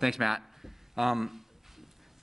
Thanks, Matt. Um,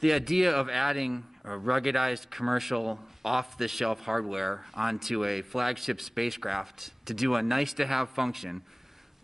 The idea of adding ruggedized commercial off-the-shelf hardware onto a flagship spacecraft to do a nice-to-have function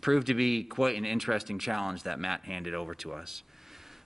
proved to be quite an interesting challenge that Matt handed over to us.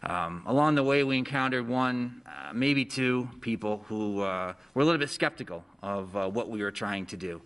Um, Along the way, we encountered one, uh, maybe two people who uh, were a little bit skeptical of uh, what we were trying to do.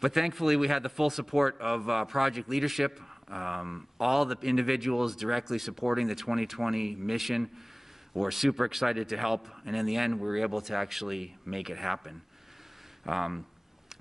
But thankfully, we had the full support of uh, project leadership, um, all the individuals directly supporting the 2020 mission were super excited to help, and in the end, we were able to actually make it happen. Um,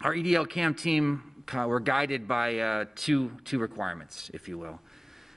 Our EDL CAM team uh, were guided by uh, two, two requirements, if you will.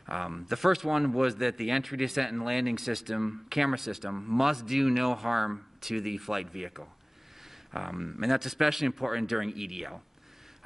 Um, The first one was that the entry, descent, and landing system, camera system, must do no harm to the flight vehicle. Um, And that's especially important during EDL.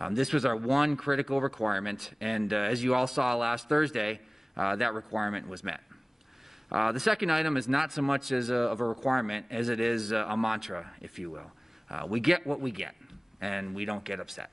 Um, This was our one critical requirement, and uh, as you all saw last Thursday, uh, that requirement was met. Uh, The second item is not so much as a, of a requirement as it is a, a mantra, if you will. Uh, we get what we get, and we don't get upset.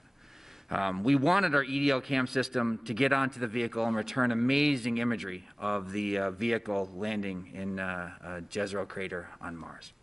Um, we wanted our EDL cam system to get onto the vehicle and return amazing imagery of the uh, vehicle landing in uh, uh, Jezero crater on Mars.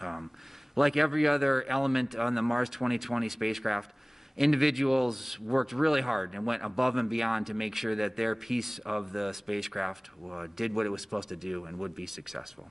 Um, like every other element on the Mars 2020 spacecraft, individuals worked really hard and went above and beyond to make sure that their piece of the spacecraft uh, did what it was supposed to do and would be successful.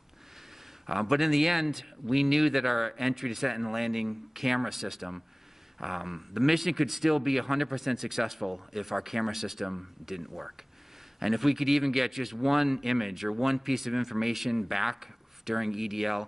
Uh, but in the end, we knew that our entry, descent, and landing camera system, um, the mission could still be 100% successful if our camera system didn't work. And if we could even get just one image or one piece of information back during EDL,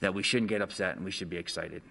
that we shouldn't get upset and we should be excited.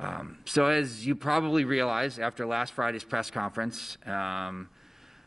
Um, so as you probably realize after last Friday's press conference, um,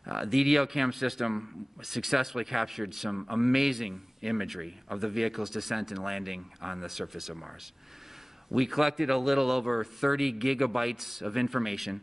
uh, the EDL cam system successfully captured some amazing imagery of the vehicle's descent and landing on the surface of Mars. We collected a little over 30 gigabytes of information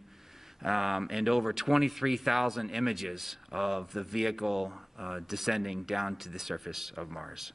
um, and over 23,000 images of the vehicle uh, descending down to the surface of Mars.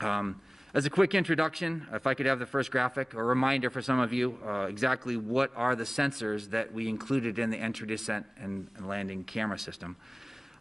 Um, as a quick introduction, if I could have the first graphic, a reminder for some of you uh, exactly what are the sensors that we included in the entry, descent, and, and landing camera system.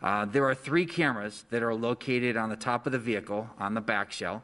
Uh, there are three cameras that are located on the top of the vehicle on the back shell.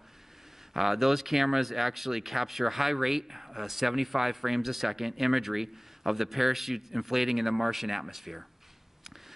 Uh, those cameras actually capture high rate, uh, 75 frames a second imagery of the parachute inflating in the Martian atmosphere.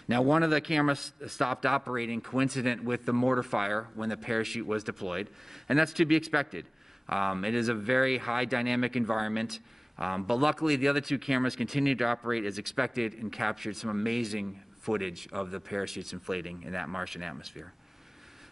Now, one of the cameras stopped operating coincident with the mortar fire when the parachute was deployed, and that's to be expected. Um, it is a very high dynamic environment, um, but luckily the other two cameras continued to operate as expected and captured some amazing footage of the parachutes inflating in that Martian atmosphere.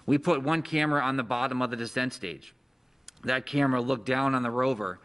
We put one camera on the bottom of the descent stage. That camera looked down on the rover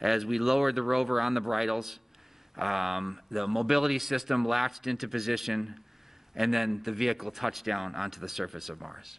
as we lowered the rover on the bridles. Um, the mobility system latched into position, and then the vehicle touched down onto the surface of Mars.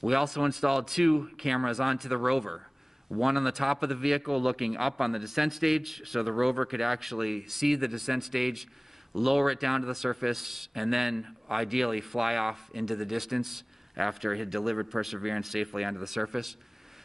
We also installed two cameras onto the rover, one on the top of the vehicle looking up on the descent stage so the rover could actually see the descent stage, lower it down to the surface, and then ideally fly off into the distance after it had delivered Perseverance safely onto the surface.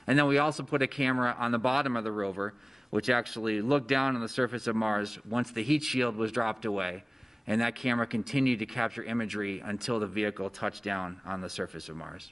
And then we also put a camera on the bottom of the rover, which actually looked down on the surface of Mars once the heat shield was dropped away. And that camera continued to capture imagery until the vehicle touched down on the surface of Mars.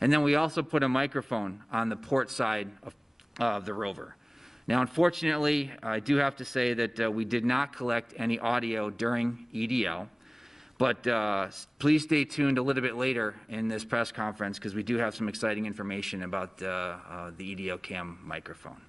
And then we also put a microphone on the port side of, uh, the rover. Now, unfortunately, I do have to say that uh, we did not collect any audio during EDL. But uh, please stay tuned a little bit later in this press conference because we do have some exciting information about uh, uh, the EDL cam microphone.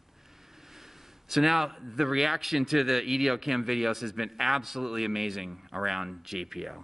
So now the reaction to the EDL cam videos has been absolutely amazing around JPL.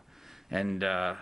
And uh,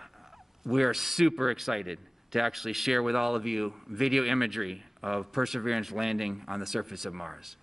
we are super excited to actually share with all of you video imagery of Perseverance landing on the surface of Mars.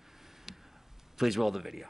Please roll the video.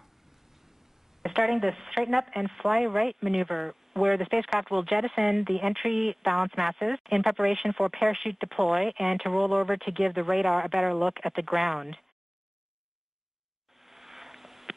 Starting the straighten up and fly right maneuver, where the spacecraft will jettison the entry balance masses in preparation for parachute deploy and to roll over to give the radar a better look at the ground.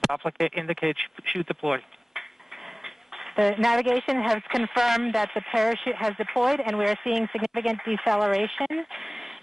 Applicate indicates chute deploy. The navigation has confirmed that the parachute has deployed and we are seeing significant deceleration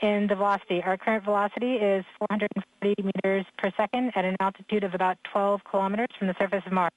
in the velocity. Our current velocity is 440 meters per second at an altitude of about 12 kilometers from the surface of Mars.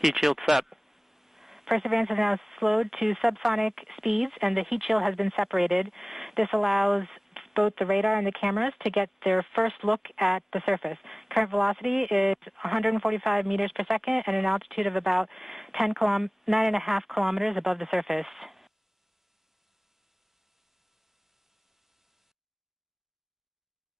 Heat shield sep. Perseverance is now slowed to subsonic speeds and the heat shield has been separated. This allows both the radar and the cameras to get their first look at the surface. Current velocity is 145 meters per second at an altitude of about 10 kilom- 9.5 kilometers above the surface.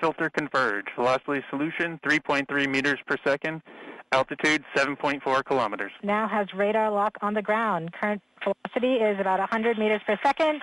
Filter converge. Velocity solution 3.3 meters per second. Altitude 7.4 kilometers. Now has radar lock on the ground. Current velocity is about 100 meters per second,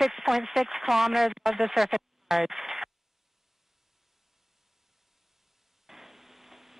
6.6 kilometers above the surface.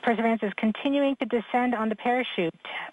Perseverance is continuing to descend on the parachute.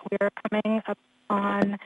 We are coming up on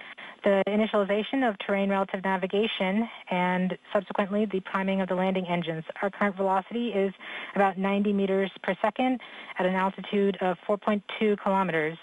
the initialization of terrain relative navigation and subsequently the priming of the landing engines. Our current velocity is about 90 meters per second at an altitude of 4.2 kilometers.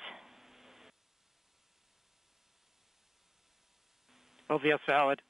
LVS valid.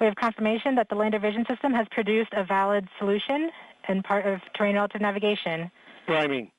We have confirmation that the lander vision system has produced a valid solution and part of terrain relative navigation. Priming.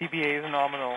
TBA is nominal.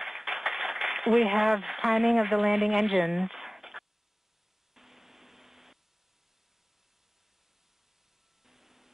We have priming of the landing engines.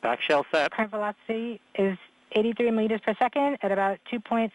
Back shell sep. Current velocity is 83 meters per second at about 2.6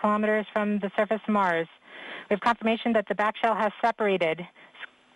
kilometers from the surface of Mars. We have confirmation that the back shell has separated.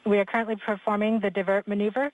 We are currently performing the divert maneuver.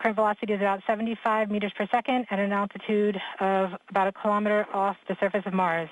Current velocity is about 75 meters per second at an altitude of about a kilometer off the surface of Mars.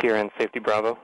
Kieran, safety Bravo.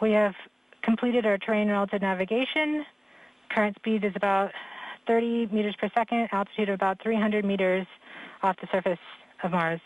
We have completed our terrain relative navigation. Current speed is about 30 meters per second, altitude of about 300 meters off the surface of Mars.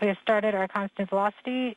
We have started our constant velocity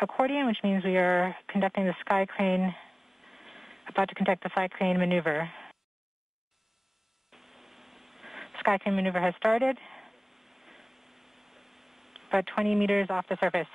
accordion, which means we are conducting the sky crane, about to conduct the sky crane maneuver. Sky crane maneuver has started, about 20 meters off the surface.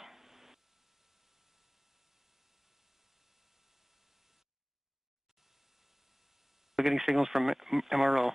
We're getting signals from MRO.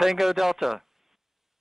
Tango Delta.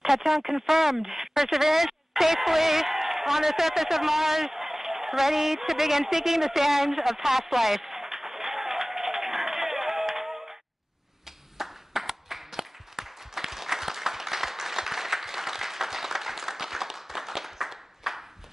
Touchdown confirmed. Perseverance safely on the surface of Mars, ready to begin seeking the signs of past life.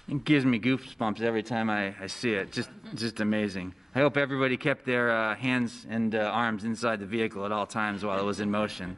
It gives me goosebumps every time I, I see it. Just, just amazing. I hope everybody kept their uh, hands and uh, arms inside the vehicle at all times while it was in motion.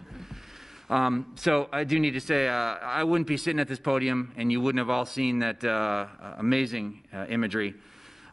Um, so I do need to say, uh, I wouldn't be sitting at this podium, and you wouldn't have all seen that uh, amazing uh, imagery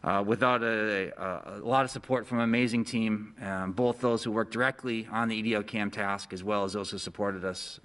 uh, without a, a, a lot of support from an amazing team, um, both those who worked directly on the EDL CAM task as well as those who supported us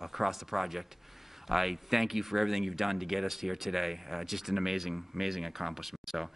across the project. I thank you for everything you've done to get us here today. Uh, just an amazing, amazing accomplishment. So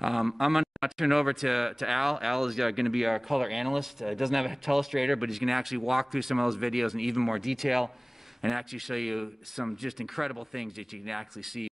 um, I'm going to turn it over to, to Al. Al is uh, going to be our color analyst. Uh, doesn't have a telestrator, but he's going to actually walk through some of those videos in even more detail and actually show you some just incredible things that you can actually see